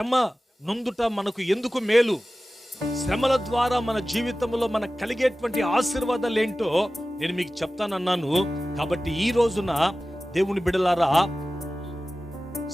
శ్రమ నొందుట మనకు ఎందుకు మేలు? శ్రమల ద్వారా మన జీవితంలో మనకు కలిగేటువంటి ఆశీర్వాదాలు ఏంటో నేను మీకు చెప్తానన్నాను. కాబట్టి ఈ రోజున దేవుని బిడలారా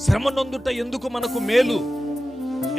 శ్రమ నొందుట ఎందుకు మనకు మేలు?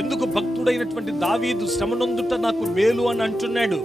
ఎందుకు భక్తుడైనటువంటి దావీదు శ్రమ నొందుట నాకు మేలు అని అంటున్నాడు?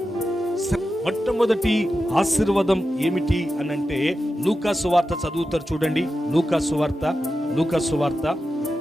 మొట్టమొదటి ఆశీర్వాదం ఏమిటి అని అంటే లూకా సువార్త చదువుతారు చూడండి. లూకా సువార్త లూకా సువార్త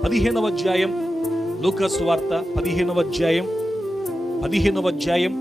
పదిహేనవ అధ్యాయం లూకా వార్త పదిహేనవ అధ్యాయం పదిహేనవ అధ్యాయం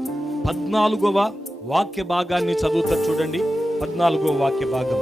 పద్నాలుగవ వాక్య భాగాన్ని చదువుతా చూడండి. పద్నాలుగవ వాక్య భాగం.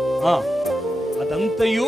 అదంతయు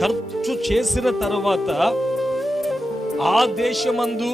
ఖర్చు చేసిన తర్వాత ఆ దేశమందు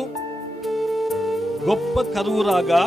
గొప్ప కరువు రాగా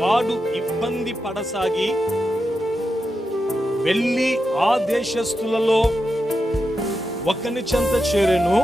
వాడు ఇబ్బంది పడసాగి వెళ్ళి ఆ దేశస్థులలో ఒకని చెంత చేరెను.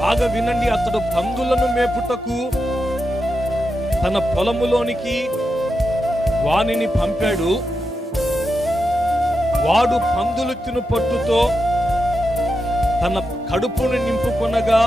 బాగా వినండి అతడు పందులను మేపుటకు. తన పొలములోనికి వానిని పంపాడు. వాడు పందులు తిను పట్టుతో తన కడుపును నింపుకొనగా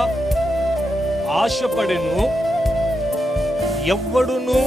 ఆశపడెను. ఎవ్వడును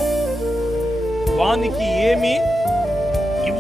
వానికి ఏమి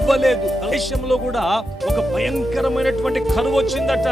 ఇవ్వలేదు దేశంలో కూడా ఒక భయంకరమైనటువంటి కరువు వచ్చిందట.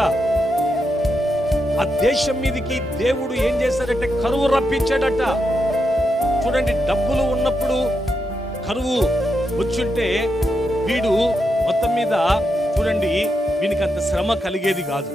ఆ దేశం మీదకి దేవుడు ఏం చేశాడంటే కరువు రప్పించాడట. చూడండి డబ్బులు ఉన్నప్పుడు కరువు వచ్చుంటే వీడు మొత్తం మీద చూడండి వీనికి అంత శ్రమ కలిగేది కాదు.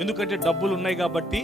ఎందుకంటే డబ్బులు ఉన్నాయి కాబట్టి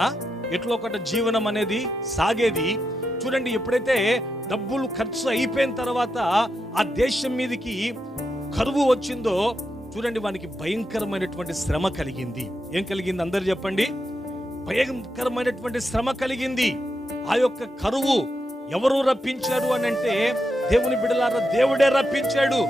ఆ? ఎట్లా ఒకట జీవనం అనేది సాగేది. చూడండి ఎప్పుడైతే డబ్బులు ఖర్చు అయిపోయిన తర్వాత ఆ దేశం మీదకి కరువు వచ్చిందో చూడండి వానికి భయంకరమైనటువంటి శ్రమ కలిగింది. ఏం కలిగింది అందరు చెప్పండి? భయంకరమైనటువంటి శ్రమ కలిగింది. ఆ యొక్క కరువు ఎవరు రప్పించారు అని అంటే దేవుని బిడలారా దేవుడే రప్పించాడు.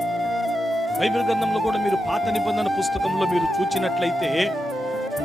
బైబిల్ గ్రంథంలో కూడా మీరు పాత నిబంధన పుస్తకంలో మీరు చూచినట్లయితే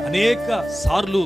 అనేక సార్లు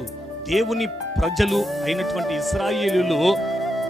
దేవుని ప్రజలు అయినటువంటి ఇస్రాయేలీలు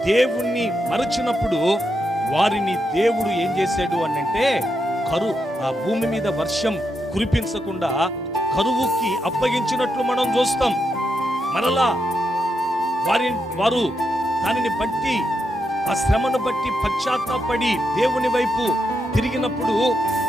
దేవుణ్ణి మరచినప్పుడు వారిని దేవుడు ఏం చేశాడు అని అంటే కరు ఆ భూమి మీద వర్షం కురిపించకుండా కరువుకి అప్పగించినట్లు మనం చూస్తాం. మరలా వారి వారు దానిని బట్టి ఆ శ్రమను బట్టి పశ్చాత్తాపడి దేవుని వైపు తిరిగినప్పుడు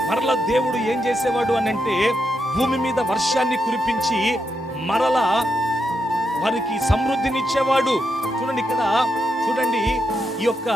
మరల దేవుడు ఏం చేసేవాడు అని అంటే భూమి మీద వర్షాన్ని కురిపించి మరలా వారికి సమృద్ధినిచ్చేవాడు. చూడండి ఇక్కడ చూడండి ఈ యొక్క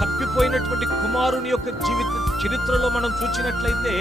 తప్పిపోయినటువంటి కుమారుని యొక్క జీవిత చరిత్రలో మనం చూసినట్లయితే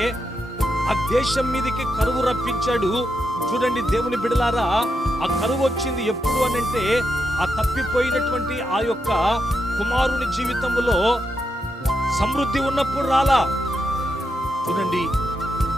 ఆ దేశం మీదకి కరువు రప్పించాడు. చూడండి దేవుని బిడలారా ఆ కరువు వచ్చింది ఎప్పుడు అని అంటే ఆ తప్పిపోయినటువంటి ఆ యొక్క కుమారుని జీవితంలో సమృద్ధి ఉన్నప్పుడు రాలా. చూడండి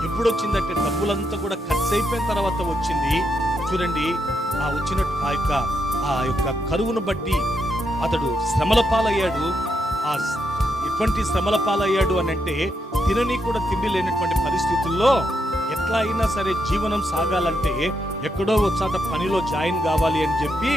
ఎప్పుడు వచ్చిందంటే డబ్బులంతా కూడా ఖర్చు అయిపోయిన తర్వాత వచ్చింది. చూడండి ఆ వచ్చిన ఆ యొక్క ఆ యొక్క కరువును బట్టి అతడు శ్రమల పాలయ్యాడు. ఆ ఎటువంటి శ్రమల పాలయ్యాడు అని అంటే తినని కూడా తిండి లేనటువంటి పరిస్థితుల్లో ఎట్లా అయినా సరే జీవనం సాగాలంటే ఎక్కడో వచ్చాట పనిలో జాయిన్ కావాలి అని చెప్పి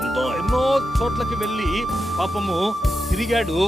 ఎంతో ఎన్నో చోట్లకి వెళ్ళి పాపము తిరిగాడు.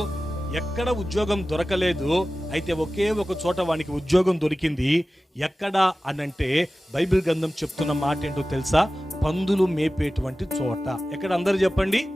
ఎక్కడ ఉద్యోగం దొరకలేదు. అయితే ఒకే ఒక చోట వానికి ఉద్యోగం దొరికింది. ఎక్కడ అనంటే బైబిల్ గ్రంథం చెప్తున్న మాట ఏంటో తెలుసా? పందులు మేపేటువంటి చోట. ఎక్కడ అందరు చెప్పండి?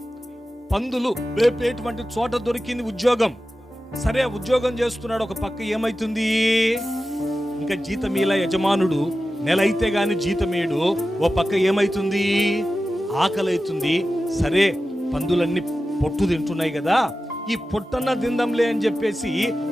పందులు మేపేటువంటి చోట దొరికింది ఉద్యోగం. సరే ఉద్యోగం చేస్తున్నాడు ఒక పక్క ఏమైతుంది? ఇంకా జీతమీల యజమానుడు నెల అయితే గాని జీతమేడు ఓ పక్క ఏమైతుంది? ఆకలైతుంది. సరే పందులన్నీ పొట్టు తింటున్నాయి కదా. ఈ పొట్టన్న తిందంలే అని చెప్పేసి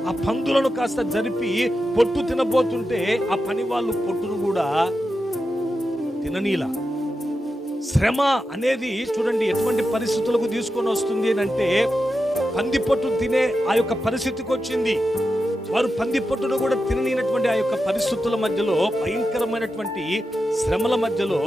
ఆ పందులను కాస్త జరిపి పొట్టు తినబోతుంటే ఆ పని వాళ్ళు పొట్టును కూడా తిననీలా. శ్రమ అనేది చూడండి ఎటువంటి పరిస్థితులకు తీసుకొని వస్తుంది అని అంటే పంది పొట్టు తినే ఆ యొక్క పరిస్థితికి వచ్చింది. వారు పంది పొట్టును కూడా తిననీనటువంటి ఆ యొక్క పరిస్థితుల మధ్యలో భయంకరమైనటువంటి శ్రమల మధ్యలో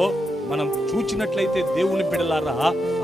మనం చూచినట్లయితే దేవుని బిడలారా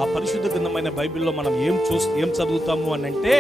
ఆ పరిశుద్ధ గ్రంథమైన బైబిల్లో మనం ఏం చూ ఏం చదువుతాము అని అంటే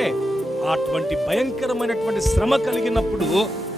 అటువంటి భయంకరమైనటువంటి శ్రమ కలిగినప్పుడు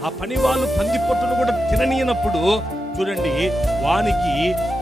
ఆ పని వాళ్ళు పంది కూడా తిననీయనప్పుడు చూడండి వానికి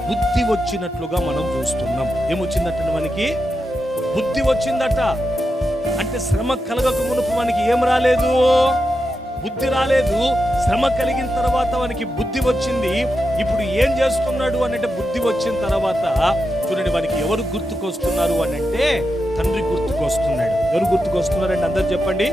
బుద్ధి వచ్చినట్లుగా మనం చూస్తున్నాం. ఏమొచ్చిందట మనకి బుద్ధి వచ్చిందట. అంటే శ్రమ కలగక మునుపు మనకి ఏం రాలేదు? బుద్ధి రాలేదు శ్రమ కలిగిన తర్వాత వానికి బుద్ధి వచ్చింది. ఇప్పుడు ఏం చేస్తున్నాడు అనంటే బుద్ధి వచ్చిన తర్వాత చూడండి వానికి ఎవరు గుర్తుకొస్తున్నారు అనంటే తండ్రి గుర్తుకొస్తున్నాడు. ఎవరు గుర్తుకొస్తున్నారండి? అందరు చెప్పండి.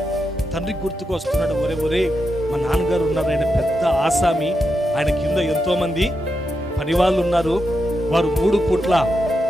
తండ్రి గుర్తుకొస్తున్నాడు. ఒరే ఒరే మా నాన్నగారు ఉన్నారు. ఆయన పెద్ద ఆసామి. ఆయన కింద ఎంతోమంది పని వాళ్ళు ఉన్నారు. వారు మూడు పూట్ల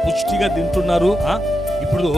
పుష్టిగా తింటున్నారు. ఇప్పుడు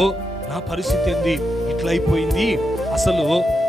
నా పరిస్థితి ఏంది? ఇట్లా అయిపోయింది అసలు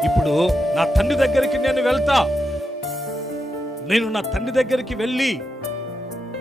ఇప్పుడు నా తండ్రి దగ్గరికి నేను వెళ్తా. నేను నా తండ్రి దగ్గరికి వెళ్ళి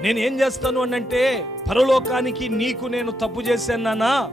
నేను ఏం చేస్తాను అని అంటే పరలోకానికి నీకు నేను తప్పు చేశాను నానా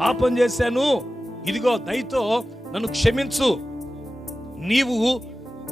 పాపం చేశాను. ఇదిగో దయతో నన్ను క్షమించు. నీవు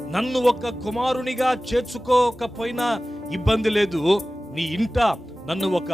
నన్ను ఒక కుమారునిగా చేర్చుకోకపోయినా ఇబ్బంది లేదు. నీ ఇంట నన్ను ఒక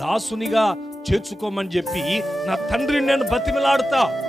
దాసునిగా చేర్చుకోమని చెప్పి నా తండ్రిని నేను బతిమిలాడతా.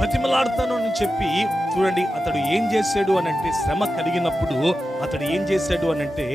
బతిమలాడతాను అని చెప్పి చూడండి అతడు ఏం చేశాడు అని అంటే శ్రమ కలిగినప్పుడు అతడు ఏం చేశాడు అని అంటే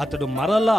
అతడు మరలా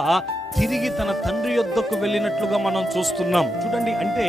తిరిగి తన తండ్రి యొద్దకు వెళ్ళినట్లుగా మనం చూస్తున్నాం. చూడండి అంటే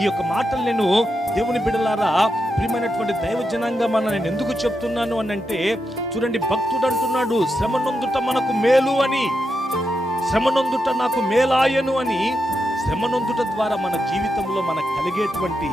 ఈ యొక్క మాటలు నేను దేవుని బిడలారా ప్రియమైనటువంటి దైవ జనాంగం మన నేను ఎందుకు చెప్తున్నాను అని అంటే చూడండి భక్తుడు అంటున్నాడు శ్రమ నొందుట మనకు మేలు అని శ్రమ నొందుట నాకు మేలాయను అని. శ్రమ నొందుట ద్వారా మన జీవితంలో మనకు కలిగేటువంటి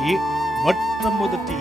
మొట్టమొదటి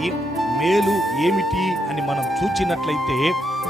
మేలు ఏమిటి అని మనం చూచినట్లయితే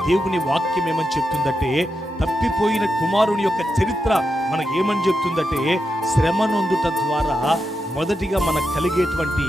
దేవుని వాక్యం ఏమని చెప్తుందంటే తప్పిపోయిన కుమారుని యొక్క చరిత్ర మనకు ఏమని చెప్తుందంటే శ్రమ నొందుట ద్వారా మొదటిగా మనకు కలిగేటువంటి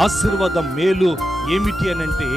ఆశీర్వాదం మేలు ఏమిటి అని అంటే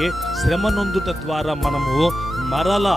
శ్రమ నొందుట ద్వారా మనము మరలా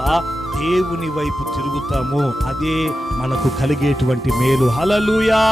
దేవుని వైపు తిరుగుతాము. అదే మనకు కలిగేటువంటి మేలు. హలలుయా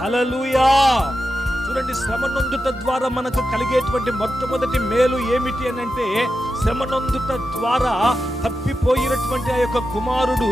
హలలుయా చూడండి శ్రమ నొందుట ద్వారా మనకు కలిగేటువంటి మొట్టమొదటి మేలు ఏమిటి అని అంటే శ్రమ నొందుట ద్వారా తప్పిపోయినటువంటి ఆ యొక్క కుమారుడు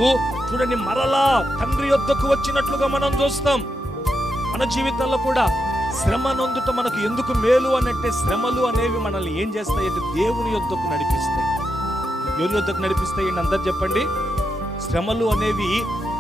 చూడండి మరలా తండ్రి యొద్దకు వచ్చినట్లుగా మనం చూస్తాం. మన జీవితంలో కూడా శ్రమ నొందుట మనకు ఎందుకు మేలు అనంటే శ్రమలు అనేవి మనల్ని ఏం చేస్తాయి అంటే దేవుని యొద్దకు నడిపిస్తాయి. ఎవరి యొద్దకు నడిపిస్తాయి అండి అందరు చెప్పండి. శ్రమలు అనేవి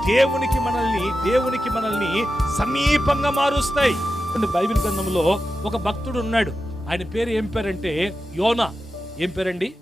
దేవునికి మనల్ని దేవునికి మనల్ని సమీపంగా మారుస్తాయి. బైబిల్ గ్రంథంలో ఒక భక్తుడు ఉన్నాడు. ఆయన పేరు ఏం పేరంటే యోనా. ఏం పేరండి?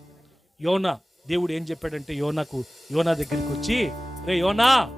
యోనా. దేవుడు ఏం చెప్పాడంటే యోనాకు యోనా దగ్గరికి వచ్చి రే యోనా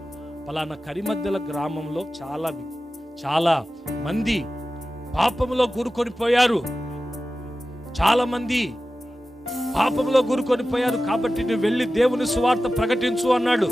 పలానా కరిమద్దెల గ్రామంలో చాలా చాలా మంది పాపంలో కూరుకొని పోయారు. చాలా మంది పాపంలో కూరుకొని పోయారు కాబట్టి నువ్వు వెళ్ళి దేవుని సువార్త ప్రకటించు అన్నాడు.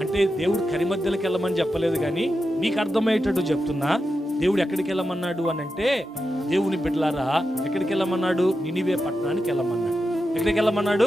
అంటే దేవుడు కరిమద్దెలకు వెళ్ళమని చెప్పలేదు కానీ మీకు అర్థమయ్యేటట్టు చెప్తున్నా. దేవుడు ఎక్కడికి వెళ్ళమన్నాడు అని అంటే దేవుని బిడ్డలారా ఎక్కడికి వెళ్ళమన్నాడు? నినివే పట్టణానికి వెళ్ళమన్నాడు. ఎక్కడికి వెళ్ళమన్నాడు?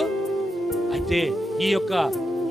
అయితే ఈ యొక్క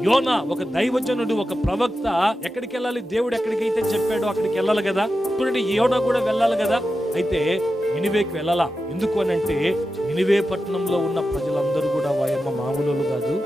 యోన ఒక దైవజనుడు ఒక ప్రవక్త ఎక్కడికి వెళ్ళాలి? దేవుడు ఎక్కడికైతే చెప్పాడో అక్కడికి వెళ్ళాలి కదా? చూడండి యోన కూడా వెళ్ళాలి కదా? అయితే నినివేకి వెళ్ళాలా? ఎందుకు అని అంటే నినివే పట్టణంలో ఉన్న ప్రజలందరూ కూడా వాయమ్మ మామూలు కాదు.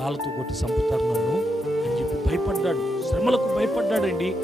రాళ్ళతో కొట్టి చంపుతారు నన్ను అని చెప్పి భయపడ్డాడు. శ్రమలకు భయపడ్డాడండి.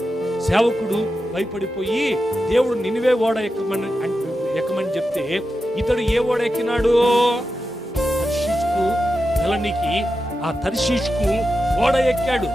సేవకుడు భయపడిపోయి దేవుడు నినివే ఓడ ఎక్కమని ఎక్కమని చెప్తే ఇతడు ఏ ఓడ ఎక్కినాడు? తర్షీష్కు తెలనికి. ఆ తర్షీష్కు ఓడ ఎక్కాడు.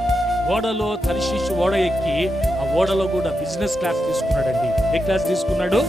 ఓడలో తర్షీష్ ఓడ ఎక్కి ఆ ఓడలో కూడా బిజినెస్ క్లాస్ తీసుకున్నాడండి. ఏ క్లాస్ తీసుకున్నాడు?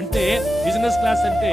అంటే బిజినెస్ క్లాస్ అంటే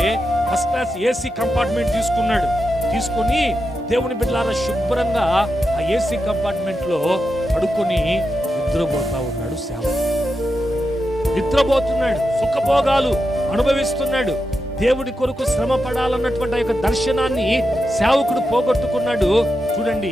ఫస్ట్ క్లాస్ ఏసీ కంపార్ట్మెంట్ తీసుకున్నాడు. తీసుకొని దేవుని బిడ్డలారా శుభ్రంగా ఆ ఏసీ కంపార్ట్మెంట్లో పడుకొని నిద్రపోతా ఉన్నాడు సేవ నిద్రపోతున్నాడు సుఖభోగాలు అనుభవిస్తున్నాడు. దేవుడి కొరకు శ్రమ పడాలన్నటువంటి ఆ యొక్క దర్శనాన్ని సేవకుడు పోగొట్టుకున్నాడు. చూడండి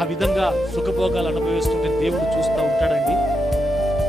ఆ విధంగా సుఖభోగాలు అనుభవిస్తుంటే దేవుడు చూస్తూ ఉంటాడండి.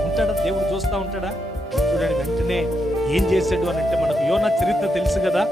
ఉంటాడా? దేవుడు చూస్తూ ఉంటాడా? చూడండి వెంటనే ఏం చేశాడు అని అంటే మనకు యోనా చరిత్ర తెలుసు కదా.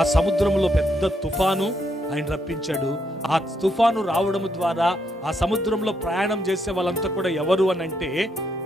ఆ సముద్రంలో పెద్ద తుఫాను ఆయన రప్పించాడు. ఆ తుఫాను రావడం ద్వారా ఆ సముద్రంలో ప్రయాణం చేసే వాళ్ళంతా కూడా ఎవరు అని అంటే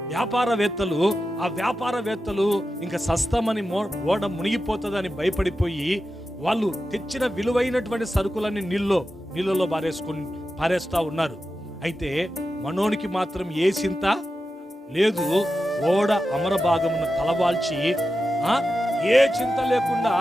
వ్యాపారవేత్తలు. ఆ వ్యాపారవేత్తలు ఇంకా సస్తమని మో ఓడ మునిగిపోతుందని భయపడిపోయి వాళ్ళు తెచ్చిన విలువైనటువంటి సరుకులన్నీ నీళ్ళలో నీళ్ళలో పారేసుకుని పారేస్తూ ఉన్నారు. అయితే మనోనికి మాత్రం ఏ చింత? లేదు. ఓడ అమర భాగమును తలవాల్చి ఏ చింత లేకుండా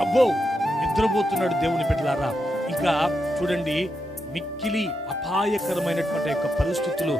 అబ్బో! నిద్రపోతున్నాడు దేవుని బిడ్డలారా. ఇంకా చూడండి మిక్కిలి అపాయకరమైనటువంటి యొక్క పరిస్థితులు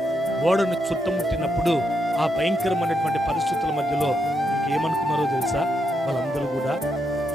ఓడను చుట్టముట్టినప్పుడు ఆ భయంకరమైనటువంటి పరిస్థితుల మధ్యలో ఇంకేమనుకున్నారో తెలుసా? వాళ్ళందరూ కూడా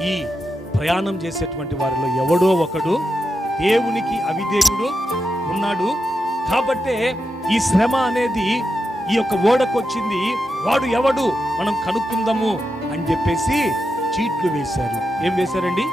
ఈ ప్రయాణం చేసేటువంటి వారిలో ఎవడో ఒకడు దేవునికి అవిధేయుడు ఉన్నాడు. కాబట్టే ఈ శ్రమ అనేది ఈ యొక్క ఓడకు వచ్చింది వాడు ఎవడు? మనం కనుక్కుందాము అని చెప్పేసి చీట్లు వేశారు. ఏం వేశారండి?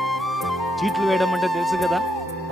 చీట్లు వేయడం అంటే తెలుసు కదా.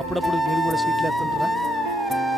అప్పుడప్పుడు మీరు కూడా సీట్లు వేస్తుంటారా?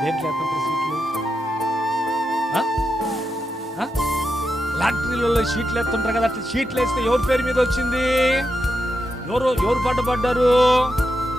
దేంట్లో వేస్తుంటారు సీట్లు? లాటరీలలో షీట్లు ఎత్తుంటారు కదా. అట్లా షీట్లు వేస్తే ఎవరి పేరు మీద వచ్చింది? ఎవరు ఎవరు పట్టుబడ్డారు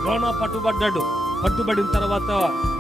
యోనా పట్టుబడ్డాడు. పట్టుబడిన తర్వాత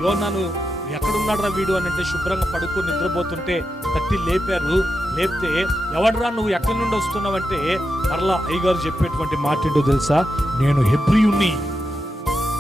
యోనాను ఎక్కడున్నాడు రా వీడు అని అంటే శుభ్రంగా పడుకుని నిద్రపోతుంటే తట్టి లేపారు. లేపితే ఎవడరా నువ్వు ఎక్కడి నుండి వస్తున్నావంటే మరలా అయ్యగారు చెప్పేటువంటి మాట ఏంటో తెలుసా? నేను హెబ్రియుణ్ణి.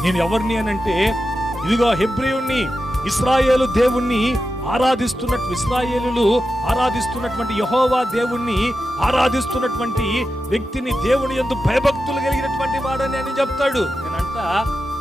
నేను ఎవరిని అని అంటే ఇదిగో హెబ్రియుణ్ణి ఇస్రాయేలు దేవుణ్ణి ఆరాధిస్తున్నట్టు ఇస్రాయేలులు ఆరాధిస్తున్నటువంటి యహోవా దేవుణ్ణి ఆరాధిస్తున్నటువంటి వ్యక్తిని దేవుని ఎందు భయభక్తులు కలిగినటువంటి వాడని అని చెప్తాడు. నేనంట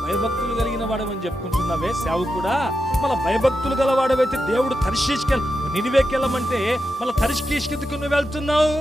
భయభక్తులు కలిగిన వాడమని చెప్పుకుంటున్నావే సేవకుడా. మళ్ళీ భయభక్తులు గలవాడవైతే దేవుడు తరిశీష్కెళ్ నినివేకెళ్ళమంటే మళ్ళీ తరిశీష్కెందుకు నువ్వు వెళ్తున్నావు?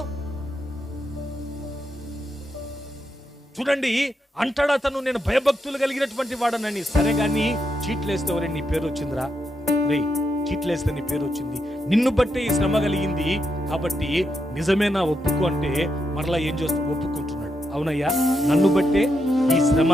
చూడండి అంటాడు అతను నేను భయభక్తులు కలిగినటువంటి వాడనని. సరే కానీ చీట్లేస్తే ఎవరే నీ పేరు వచ్చిందిరా? రే చీట్లేస్తే నీ పేరు వచ్చింది. నిన్ను బట్టే ఈ శ్రమ కలిగింది. కాబట్టి నిజమేనా ఒప్పుకో అంటే మరలా ఏం చేస్తూ ఒప్పుకుంటున్నాడు? అవునయ్యా నన్ను బట్టే ఈ శ్రమ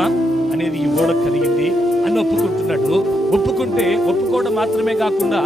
అనేది ఈ ఓడ కలిగింది అని ఒప్పుకుంటున్నాడు. ఒప్పుకుంటే ఒప్పుకోవడం మాత్రమే కాకుండా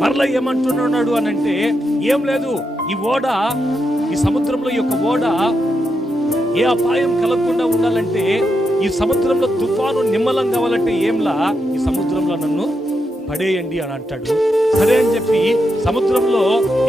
మరలా ఏమంటున్నాడు అని అంటే ఏం లేదు ఈ ఓడ ఈ సముద్రంలో ఈ యొక్క ఓడ ఏ అపాయం కలగకుండా ఉండాలంటే ఈ సముద్రంలో తుఫాను నిమ్మలం కావాలంటే ఏంలా? ఈ సముద్రంలో నన్ను పడేయండి అని అంటాడు. సరే అని చెప్పి సముద్రంలో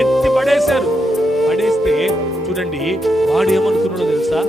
ఎత్తి పడేశారు. పడేస్తే చూడండి వాడు ఏమనుకున్నాడో తెలుసా?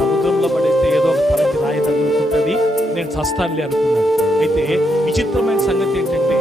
సముద్రంలో పడేస్తే ఏదో ఒక తలకి రాయి తగులుకుంటాడు నేను చస్తానులే అనుకున్నాడు అయితే విచిత్రమైన సంగతి ఏంటంటే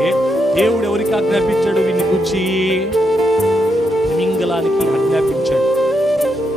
దేవుడు ఎవరికి ఆజ్ఞాపించాడు వీన్ని గుచ్చి త్రిమింగళానికి ఆజ్ఞాపించాడు.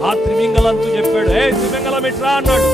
ఆ త్రిమింగళంతో చెప్పాడు ఏ త్రిమింగళం ఎట్రా అన్నాడు.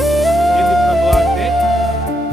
ఏంది అంటే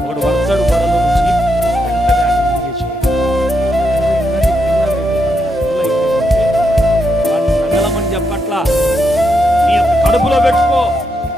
ఒకడు వస్తాడు గొడవలో నుంచి వెంటనే చెప్పట్లా. నీ యొక్క కడుపులో పెట్టుకో.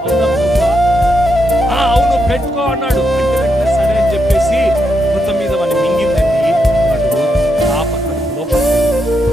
అవునా అవును పెట్టుకో అన్నాడు. అంటే మొత్తం మీద వాడిని మింగిందండి. వాడు చాప లోపల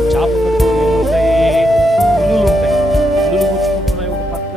పడ్డాడు. ఉంటాయి. కడుపులో ఉంటాయి. పులులు గుచ్చుకుంటున్నాయి ఒక పక్క.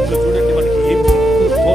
ఇంకా చూడండి మనకి ఏం దిక్కు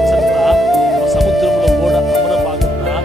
సముద్రంలో కూడా అమర భాగంగా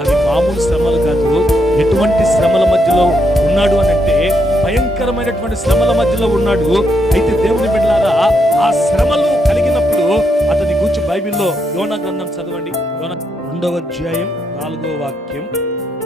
అవి మామూలు శ్రమలు కాదు. ఎటువంటి శ్రమల మధ్యలో ఉన్నాడు అని అంటే భయంకరమైనటువంటి శ్రమల మధ్యలో ఉన్నాడు. అయితే దేవుని బిడ్డలారా ఆ శ్రమలు కలిగినప్పుడు అతని గురించి బైబిల్లో యోన గ్రంథం చదవండి. యోన రెండవ అధ్యాయం నాలుగో వాక్యం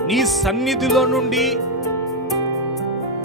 నీ సన్నిధిలో నుండి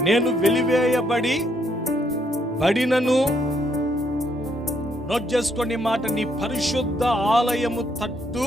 నేను వెలివేయబడి బడినను నోట్ చేసుకోండి మాట నీ పరిశుద్ధ ఆలయము తట్టు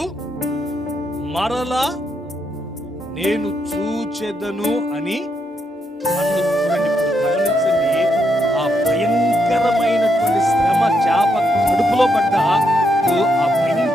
మరల నేను చూచెదను అని నన్ను చూడండి. ఇప్పుడు గమనించండి ఆ భయంకరమైనటువంటి శ్రమ చేప కడుపులో పడ్డ ఆ భయం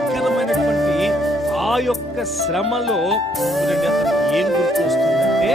యొక్క శ్రమలో చూడండి ఏం గుర్తు వస్తుందంటే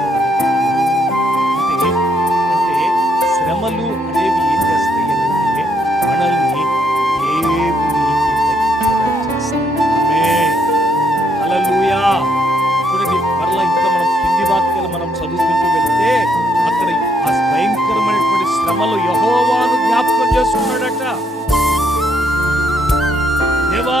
దేవా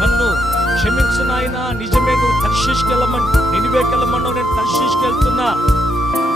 నన్ను క్షమించిన ఆయన నిజమే నువ్వు తర్శీష్కెళ్ళమని నినివేకెళ్ళమన్నావు నేను తర్శీష్కెళ్తున్నా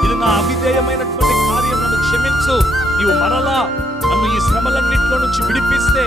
ఇది నా అవిధేయమైనటువంటి కార్యం నన్ను క్షమించు. నీవు మరలా నన్ను ఈ శ్రమలన్నింటిలో నుంచి విడిపిస్తే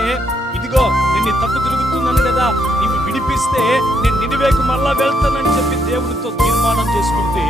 ఇదిగో నేను తప్పు తిరుగుతున్నాను కదా నీవు విడిపిస్తే నేను నినివేకు మరలా వెళ్తానని చెప్పి దేవునితో తీర్మానం చేసుకుంటే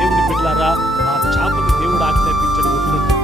దేవుని బిడ్డలారా ఆ చాపను దేవుడు ఆజ్ఞాపించడం ఉంటుంది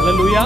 అలలుయా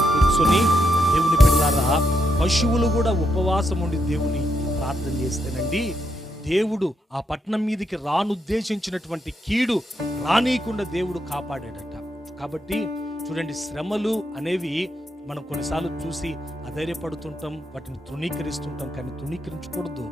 బూడిదలో కూర్చొని దేవుని పిల్లారా పశువులు కూడా ఉపవాసం ఉండి దేవుని ప్రార్థన చేస్తేనండి దేవుడు ఆ పట్టణం మీదకి రానుద్దేశించినటువంటి కీడు రానీయకుండా దేవుడు కాపాడాడట. కాబట్టి చూడండి శ్రమలు అనేవి మనం కొన్నిసార్లు చూసి అధైర్యపడుతుంటాం వాటిని తృణీకరిస్తుంటాం కానీ తృణీకరించకూడదు.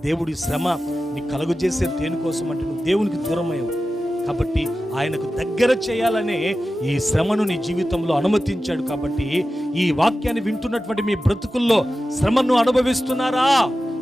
దేవుడి శ్రమ నీ కలుగజేసే దేనికోసం అంటే నువ్వు దేవునికి దూరమయ్యావు. కాబట్టి ఆయనకు దగ్గర చేయాలనే ఈ శ్రమను నీ జీవితంలో అనుమతించాడు కాబట్టి ఈ వాక్యాన్ని వింటున్నటువంటి మీ బ్రతుకుల్లో శ్రమను అనుభవిస్తున్నారా?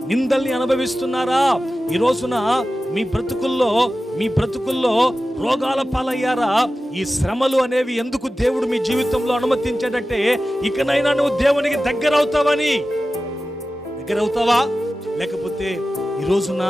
నిందల్ని అనుభవిస్తున్నారా? ఈ రోజున మీ బ్రతుకుల్లో మీ బ్రతుకుల్లో రోగాల పాలయ్యారా? ఈ శ్రమలు అనేవి ఎందుకు దేవుడు మీ జీవితంలో అనుమతించాడంటే ఇకనైనా నువ్వు దేవునికి దగ్గర అవుతావని దగ్గర అవుతావా లేకపోతే ఈ రోజున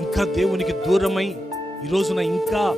ఇంకా దేవునికి దూరమై ఈ రోజున ఇంకా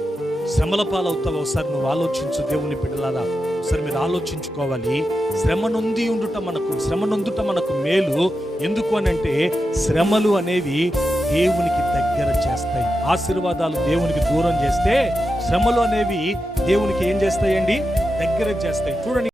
శ్రమల పాలవుతావు. ఒకసారి నువ్వు ఆలోచించు దేవుని బిడ్డలారా. ఒకసారి మీరు ఆలోచించుకోవాలి. శ్రమ నొంది ఉండుట మనకు శ్రమ నొందుట మనకు మేలు. ఎందుకు అని అంటే శ్రమలు అనేవి దేవునికి దగ్గర చేస్తాయి. ఆశీర్వాదాలు దేవునికి దూరం చేస్తే శ్రమలు అనేవి దేవునికి ఏం చేస్తాయండి? దగ్గర చేస్తాయి. చూడండి